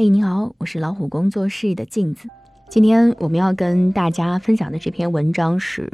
嘿，你好，我是老虎工作室的镜子。今天我们要跟大家分享的这篇文章是：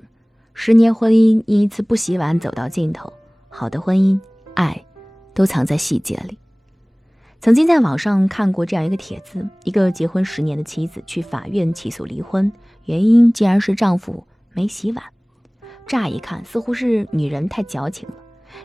十年婚姻因一次不洗碗走到尽头。好的婚姻，爱都藏在细节里。曾经在网上看过这样一个帖子：一个结婚十年的妻子去法院起诉离婚，原因竟然是丈夫没洗碗。乍一看，似乎是女人太矫情了。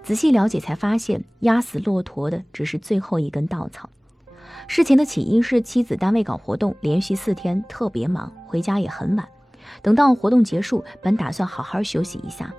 仔细了解才发现，压死骆驼的只是最后一根稻草。事情的起因是妻子单位搞活动，连续四天特别忙，回家也很晚。等到活动结束，本打算好好休息一下，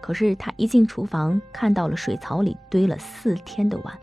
可是他一进厨房，看到了水槽里堆了四天的碗，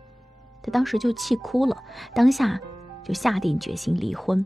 他当时就气哭了，当下就下定决心离婚。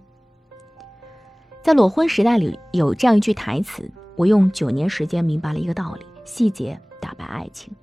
在裸婚时代里，有这样一句台词：“我用九年时间明白了一个道理，细节打败爱情。”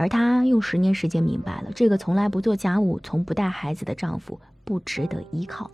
而她用十年时间明白了，这个从来不做家务、从不带孩子的丈夫不值得依靠。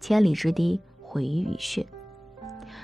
千里之堤，毁于蚁穴。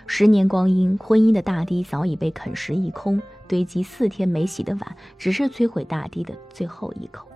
十年光阴，婚姻的大堤早已被啃食一空，堆积四天没洗的碗，只是摧毁大堤的最后一口。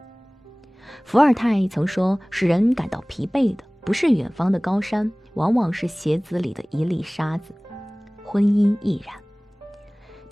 伏尔泰曾说：“使人感到疲惫的，不是远方的高山，往往是鞋子里的一粒沙子。”婚姻亦然。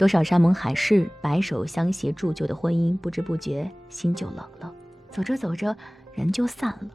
多少山盟海誓、白手相携铸就的婚姻，不知不觉心就冷了。走着走着，人就散了。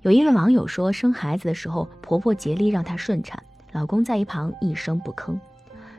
有一位网友说，生孩子的时候，婆婆竭力让她顺产，老公在一旁一声不吭；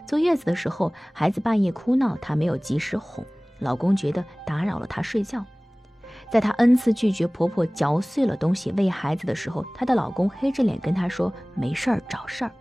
坐月子的时候，孩子半夜哭闹，她没有及时哄，老公觉得打扰了她睡觉。在她 n 次拒绝婆婆嚼碎了东西喂孩子的时候，她的老公黑着脸跟她说：“没事儿，找事儿。”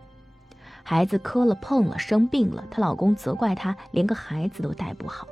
孩子磕了碰了生病了，她老公责怪她连个孩子都带不好，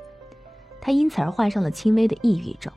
她因此而患上了轻微的抑郁症。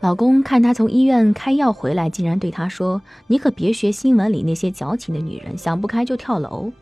老公看她从医院开药回来，竟然对她说：“你可别学新闻里那些矫情的女人，想不开就跳楼。”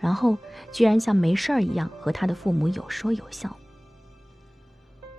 然后居然像没事儿一样和她的父母有说有笑。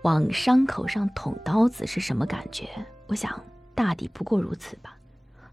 往伤口上捅刀子是什么感觉？我想大抵不过如此吧。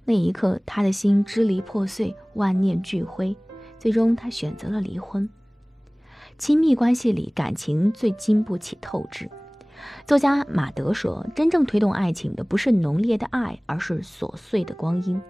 那一刻，她的心支离破碎，万念俱灰。最终，他选择了离婚。亲密关系里，感情最经不起透支。作家马德说：“真正推动爱情的，不是浓烈的爱，而是琐碎的光阴。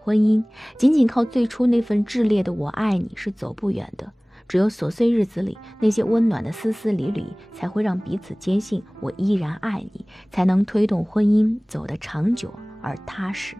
婚姻仅仅靠最初那份炽烈的‘我爱你’是走不远的。只有琐碎日子里那些温暖的丝丝缕缕，才会让彼此坚信我依然爱你，才能推动婚姻走得长久而踏实。”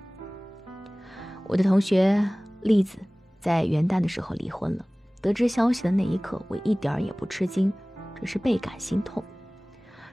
我的同学栗子。在元旦的时候离婚了。得知消息的那一刻，我一点也不吃惊，只是倍感心痛。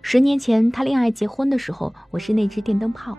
十年前他恋爱结婚的时候，我是那只电灯泡；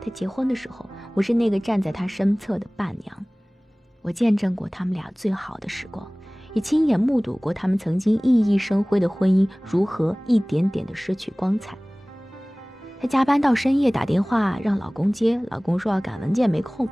他结婚的时候，我是那个站在他身侧的伴娘。我见证过他们俩最好的时光，也亲眼目睹过他们曾经熠熠生辉的婚姻如何一点点的失去光彩。她加班到深夜打电话让老公接，老公说要赶文件没空。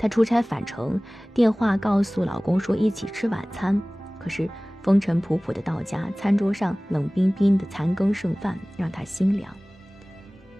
她出差返程，电话告诉老公说一起吃晚餐，可是风尘仆仆的到家，餐桌上冷冰冰的残羹剩饭让她心凉。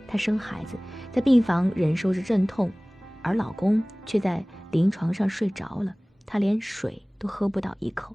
她生孩子，在病房忍受着阵痛，而老公却在临床上睡着了，她连水都喝不到一口。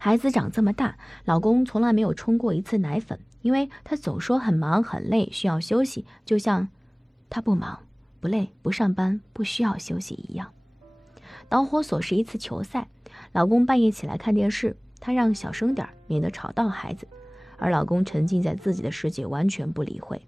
孩子长这么大，老公从来没有冲过一次奶粉，因为他总说很忙很累，需要休息，就像他不忙。不累，不上班，不需要休息一样。导火索是一次球赛，老公半夜起来看电视，她让小声点，免得吵到孩子，而老公沉浸在自己的世界，完全不理会。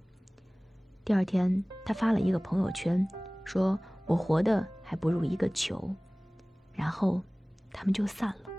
第二天，她发了一个朋友圈，说我活的还不如一个球，然后他们就散了。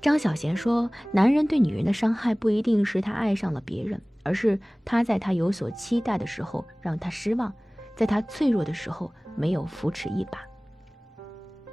张小娴说，男人对女人的伤害不一定是他爱上了别人。而是他在他有所期待的时候让他失望，在他脆弱的时候没有扶持一把，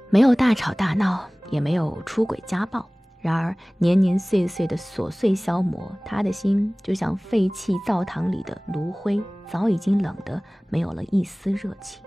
没有大吵大闹，也没有出轨家暴。然而年年岁岁的琐碎消磨，他的心就像废弃灶堂里的炉灰，早已经冷得没有了一丝热情。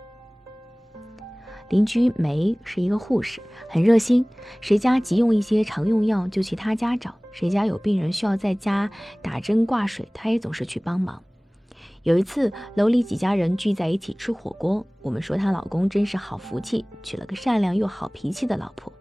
邻居梅是一个护士，很热心，谁家急用一些常用药就去他家找。谁家有病人需要在家打针挂水，她也总是去帮忙。有一次，楼里几家人聚在一起吃火锅，我们说她老公真是好福气，娶了个善良又好脾气的老婆。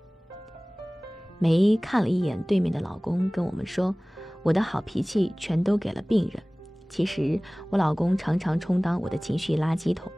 梅看了一眼对面的老公，跟我们说：“我的好脾气全都给了病人，其实我老公常常充当我的情绪垃圾桶。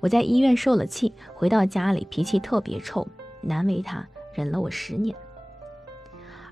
我在医院受了气，回到家里脾气特别臭，难为他忍了我十年。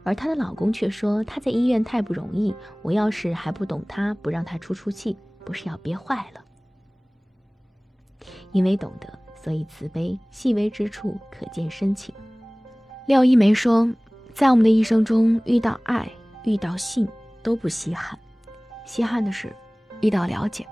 而她的老公却说她在医院太不容易，我要是还不懂他，不让他出出气，不是要憋坏了？因为懂得，所以慈悲，细微之处可见深情。廖一梅说，在我们的一生中，遇到爱，遇到性都不稀罕，稀罕的是遇到了解。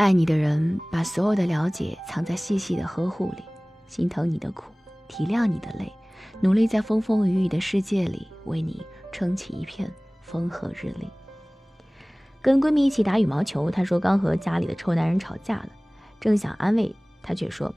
爱你的人把所有的了解藏在细细的呵护里，心疼你的苦，体谅你的累，努力在风风雨雨的世界里为你撑起一片风和日丽。跟闺蜜一起打羽毛球，她说刚和家里的臭男人吵架了，正想安慰她，却说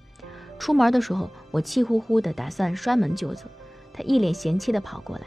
出门的时候我气呼呼的，打算摔门就走，他一脸嫌弃的跑过来，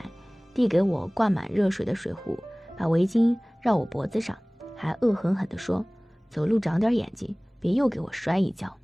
递给我灌满热水的水壶，把围巾绕我脖子上，还恶狠狠地说。走路长点眼睛，别又给我摔一跤。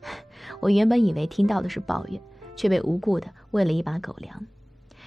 我原本以为听到的是抱怨，却被无故的喂了一把狗粮。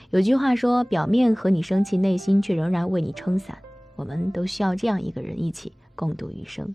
有句话说，表面和你生气，内心却仍然为你撑伞。我们都需要这样一个人，一起共度余生。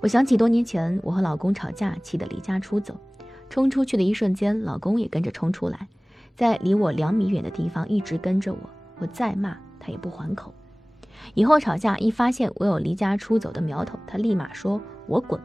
我想起多年前我和老公吵架，气得离家出走，冲出去的一瞬间，老公也跟着冲出来，在离我两米远的地方一直跟着我。我再骂他也不还口。以后吵架一发现我有离家出走的苗头，他立马说我滚，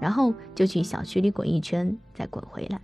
然后就去小区里滚一圈，再滚回来。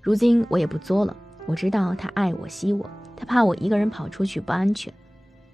如今我也不作了，我知道他爱我惜我，他怕我一个人跑出去不安全，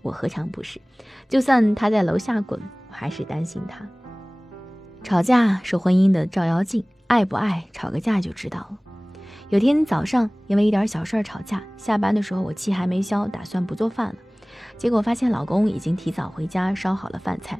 我何尝不是？就算他在楼下滚，我还是担心他。吵架是婚姻的照妖镜，爱不爱吵个架就知道了。有天早上因为一点小事吵架，下班的时候我气还没消，打算不做饭了。结果发现老公已经提早回家烧好了饭菜，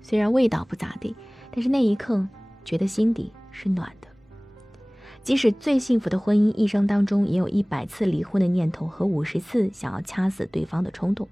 虽然味道不咋地，但是那一刻觉得心底是暖的。即使最幸福的婚姻，一生当中也有一百次离婚的念头和五十次想要掐死对方的冲动。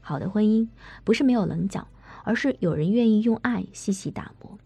好的婚姻不是没有棱角，而是有人愿意用爱细细打磨。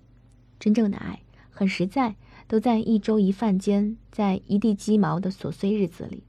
真正的爱很实在，都在一粥一饭间，在一地鸡毛的琐碎日子里。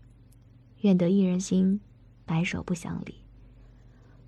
愿得一人心，白首不相离。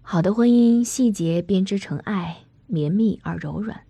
好的婚姻，细节编织成爱，绵密而柔软。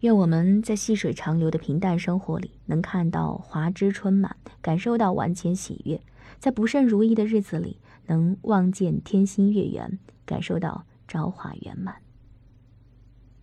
愿我们在细水长流的平淡生活里，能看到华枝春满，感受到万千喜悦；在不甚如意的日子里，能望见天心月圆，感受到朝华圆满。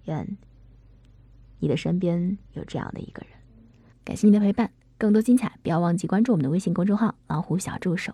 愿你的身边有这样的一个人。感谢您的陪伴，更多精彩，不要忘记关注我们的微信公众号“老虎小助手”。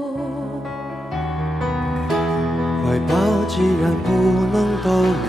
既然不能逗留，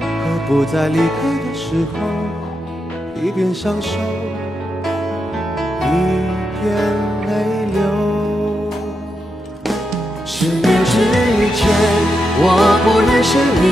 何不在离开的时候，一边享受，一边泪流。十年之前，我不认识你，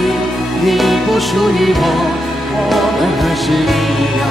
你不属于我，我们还是一样，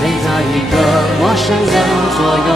陪在一个陌生人左右。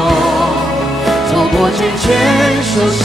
走过最渐熟悉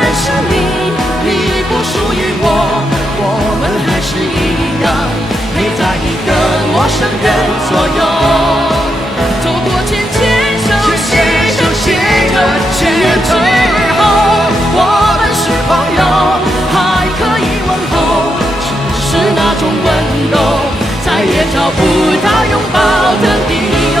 找不到拥抱的理由，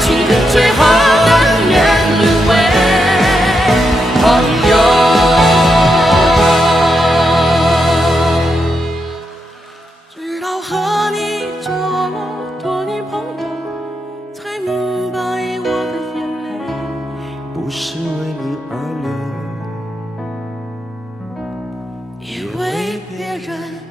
情人最后